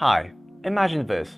Hi, imagine this.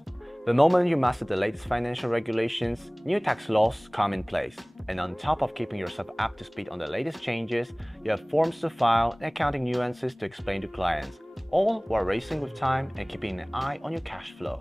The moment you master the latest financial regulations, new tax laws come in place. And on top of keeping yourself up to speed on the latest changes, you have forms to file and accounting nuances to explain to clients, all while racing with time and keeping an eye on your cash flow.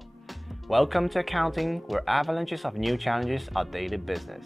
Welcome to accounting, where avalanches of new challenges are daily business.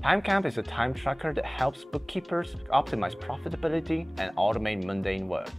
TimeCamp is a time tracker that helps bookkeepers optimize profitability and automate mundane work.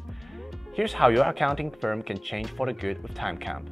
Here's how your accounting firm can change for the good with TimeCamp.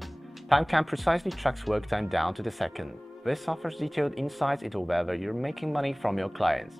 TimeCamp precisely tracks work time down to the second. This offers detailed insights into whether you're making money from your clients.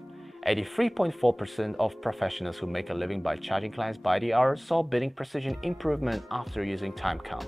83.4% of professionals who make a living by charging clients by the hour saw billing precision improvement after using TimeCamp.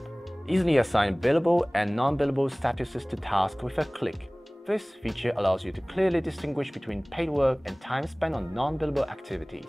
Easily assign billable and non-billable statuses to tasks with a click. This feature allows you to clearly distinguish between paid work and time spent on non-billable activities.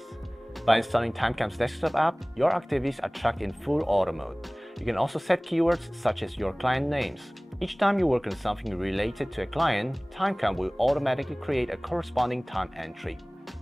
By installing TimeCamp's desktop app, your activities are tracked in full auto mode. You can also set keywords such as your client names. Each time you work on something related to a client, TimeCamp will automatically create a corresponding time entry.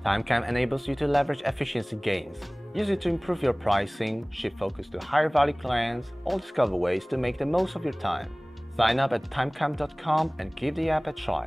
TimeCamp enables you to leverage efficiency gains. Use it to improve your pricing, shift focus to higher value clients, or discover ways to make the most of your time. Sign up at timecamp.com and give the app a try.